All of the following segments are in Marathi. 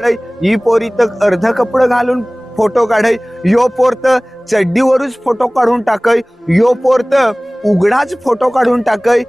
काढाय ही पोरी तर अर्ध कपडं घालून फोटो काढाय यो पोर तर चड्डीवरूच फोटो काढून टाकय यो पोर तर उघडाच फोटो काढून टाकय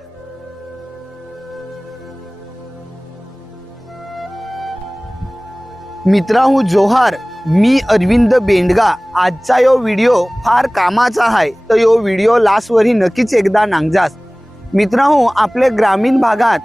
मित्रांनो जोहार मी अरविंद बेंडगा. आजचा यो व्हिडिओ फार कामाचा आहे तर यो व्हिडिओ लास्टवरही नक्कीच एकदा नांगजास. मित्रांनो आपल्या ग्रामीण भागात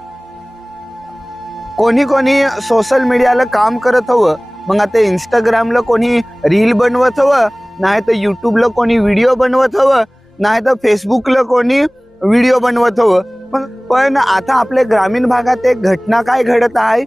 कोणी कोणी सोशल मीडियाला काम करत हवं मग आता इंस्टाग्रामला कोणी रील बनवत हवं नाही तर युट्यूबला कोणी व्हिडिओ बनवत हवं नाही तर फेसबुकला कोणी व्हिडिओ बनवत हवं. पण पण आता आपल्या ग्रामीण भागात एक घटना काय घडत आहे?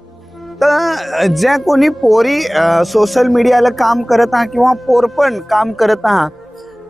तर ज्या कोणी पोरी सोशल मीडियाला काम करत आहात किंवा पोर पण काम करत आहात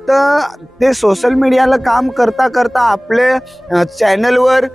तर ते सोशल मीडियाला काम करता करता आपले चॅनलवर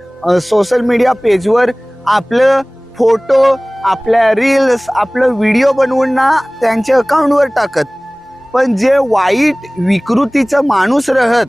सोशल मीडिया पेजवर आपलं फोटो आपल्या रील्स आपलं व्हिडिओ बनवून ना त्यांच्या अकाउंटवर टाकत. पण जे वाईट विकृतीचं माणूस राहत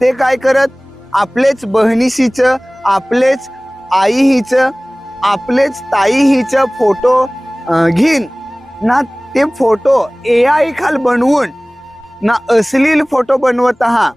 ते काय करत? आपलेच बहिणीशीचं आपलेच आई हिचं आपलेच ताई हिचं फोटो घेईन. ना ते फोटो ए आय खाल बनवून ना अश्लील फोटो बनवत आहा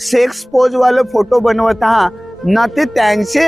सेक्स पोजवालं फोटो बनवत आहा ना ते त्यांचे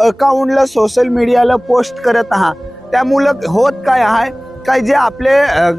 अकाउंटला सोशल मीडियाला पोस्ट करत आहात. त्यामुळं होत काय आहे? काय जे आपले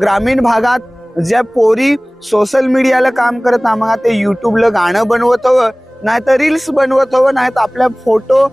ग्रामीण भागात ज्या पोरी सोशल मीडियाला काम करत आहात ते युट्यूबला गाणं बनवत हवं नाही तर रील्स बनवत हवं नाही तर आपल्या फोटो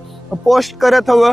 पोस्ट करत हवं.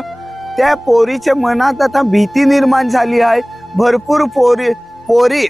त्या पोरीच्या मनात आता भीती निर्माण झाली आहे. भरपूर पोरी पोरी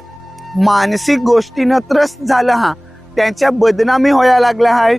मानसिक गोष्टीनं त्रस्त झालं हा. त्यांच्या बदनामी व्हायला लागल्या आहे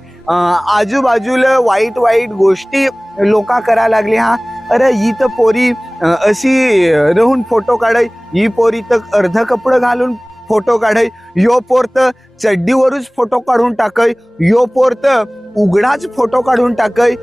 आजूबाजूला वाईट वाईट गोष्टी लोका करायला लागली हा. अरे ही तर पोरी अशी राहून फोटो काढाय. ही पोरी तर अर्ध कपडं घालून फोटो काढाय. यो पोर तर चड्डीवरच फोटो काढून टाकय. यो पोर तर उघडाच फोटो काढून टाकय.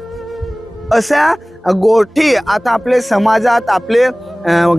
अशा गोष्टी आता आपले समाजात आपले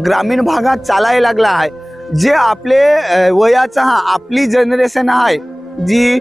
ग्रामीण भागात चालायला लागला आहे जे आपले वयाचा हा आपली जनरेशन आहे जी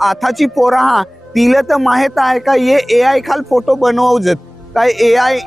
आताची पोरं हा तिला तर माहीत आहे का हे ए आय खाल फोटो बनवजत. काय ए आय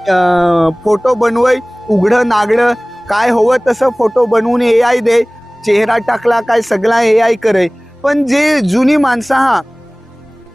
फोटो बनवय उघडं नागडं काय हवं तसं फोटो बनवून ए आय दे. चेहरा टाकला काय सगळा ए आय करे पण जे जुनी माणसं हा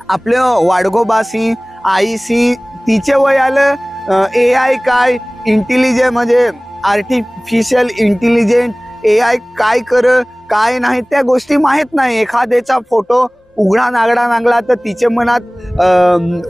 आपलं वाडगोबासी आईसी तिचे वयाला ए आय काय इंटेलिजंट म्हणजे आर्टिफिशियल इंटेलिजंट ए आय काय कर काय नाही त्या गोष्टी माहीत नाही. एखाद्याचा फोटो उघडा नागडा नांगला तर तिच्या मनात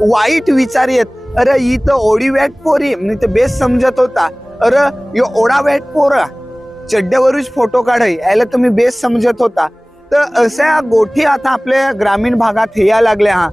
वाईट विचार येत. अरे ही तर ओढी वॅट पोरी. मी तर बेस समजत होता. अरे यो ओढा वॅट पोरा. चड्ड्यावरच फोटो काढाय. याला तुम्ही बेस समजत होता. तर अशा गोठी आता आपल्या ग्रामीण भागात हेया लागल्या हा.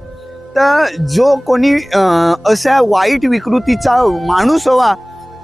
तर जो कोणी अशा वाईट विकृतीचा माणूस हवा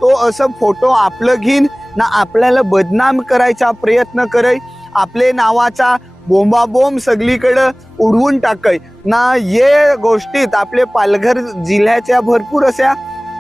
तो असं फोटो आपलं घेईन ना आपल्याला बदनाम करायचा प्रयत्न करय. आपले नावाचा बोंबाबोंब सगळीकडं उडवून टाकय. ना ये गोष्टीत आपले पालघर जिल्ह्याच्या भरपूर अशा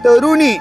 तरुणी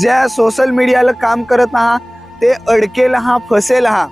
ज्या सोशल मीडियाला काम करत आहात ते अडकेल हा फसेल हा.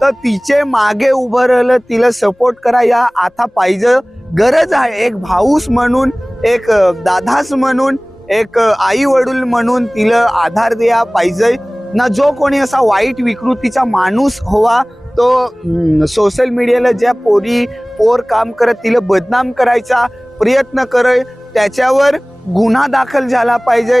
तर तिचे मागे उभं राहिलं तिला सपोर्ट करा या आता पाहिजे गरज आहे. एक भाऊस म्हणून एक दादास म्हणून एक आई वडील म्हणून तिला आधार द्या पाहिजे. ना जो कोणी असा वाईट विकृतीचा माणूस हवा तो सोशल मीडियाला ज्या पोरी पोर काम करत तिला बदनाम करायचा प्रयत्न करेल त्याच्यावर गुन्हा दाखल झाला पाहिजे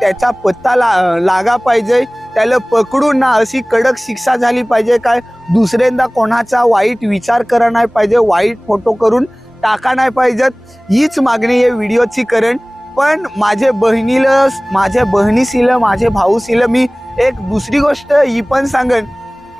त्याचा पत्ता ला लागा पाहिजे त्याला पकडून ना अशी कडक शिक्षा झाली पाहिजे काय दुसऱ्यांदा कोणाचा वाईट विचार करा नाही पाहिजे वाईट फोटो करून टाका नाही पाहिजेत हीच मागणी या व्हिडिओची करेन पण माझे बहिणीला माझ्या बहिणीशीला माझे भाऊशीला मी एक दुसरी गोष्ट ही पण सांगेन.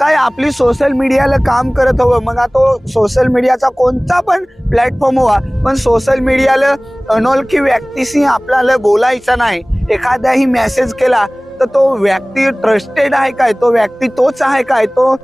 काय आपली सोशल मीडियाला काम करत हवं? मग आता तो सोशल मीडियाचा कोणता पण प्लॅटफॉर्म हवा पण सोशल मीडियाला अनोळखी व्यक्तीशी आपल्याला बोलायचं नाही. एखादाही मेसेज केला तर तो व्यक्ती ट्रस्टेड आहे काय? तो व्यक्ती तोच आहे काय? तो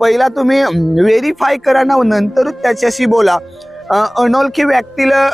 पहिला तुम्ही व्हेरीफाय करा ना नंतरच त्याच्याशी बोला. अनोळखी व्यक्तीला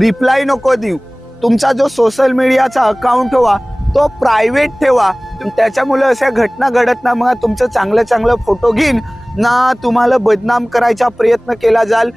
रिप्लाय नको देऊ. तुमचा जो सोशल मीडियाचा अकाउंट हवा तो प्रायव्हेट ठेवा. त्याच्यामुळे अशा घटना घडत ना मग तुमचं चांगलं चांगलं फोटो घेईन. ना तुम्हाला बदनाम करायचा प्रयत्न केला जाल.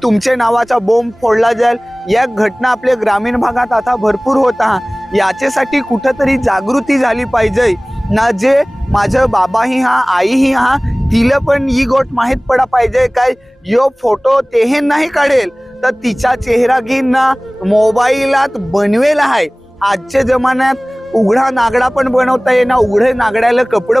तुमचे नावाचा बोंब फोडला जाईल या घटना आपल्या ग्रामीण भागात आता भरपूर होत आहे. याच्यासाठी कुठंतरी जागृती झाली पाहिजे. ना जे माझं बाबाही हा आईही हा तिला पण ही गोट माहीत पडा पाहिजे. काय यो फोटो तेहे नाही काढेल. तर तिचा चेहरा घेईन ना. मोबाईलात बनवेल आहे. आजच्या जमान्यात उघडा नागडा पण बनवता येईल ना उघडे नागड्याला कपडं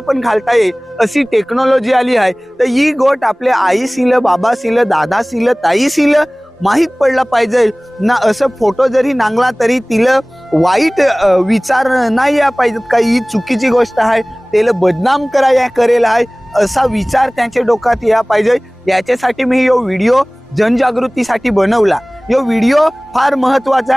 पण घालता येईल अशी टेक्नॉलॉजी आली आहे. तर ही गोट आपल्या आई सिल बाबा सिल दादा सिल ताई सिल माहीत पडलं पाहिजे. ना असं फोटो जरी नांगला तरी तिला वाईट विचार नाही या पाहिजेत का? ही चुकीची गोष्ट आहे. त्याला बदनाम करा या करेल आहे. असा विचार त्यांच्या डोक्यात या पाहिजे. याच्यासाठी मी यो व्हिडिओ जनजागृतीसाठी बनवला. यो व्हिडिओ फार महत्त्वाचा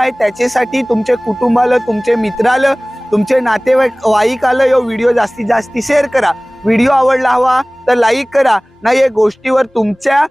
आहे. त्याच्यासाठी तुमच्या कुटुंबाला तुमच्या मित्राला तुमचे नातेवाईक वाईकाला यो व्हिडिओ जास्तीत जास्त शेअर करा. व्हिडिओ आवडला हवा तर लाईक करा. नाही या गोष्टीवर तुमच्या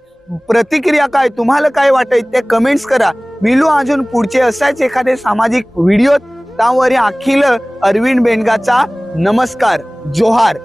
प्रतिक्रिया काय तुम्हाला काय वाटत ते कमेंट्स करा. मिलू अजून पुढचे असाच एखादे सामाजिक व्हिडिओ त्यावर अखिल अरविंद बेनगाचा नमस्कार जोहार.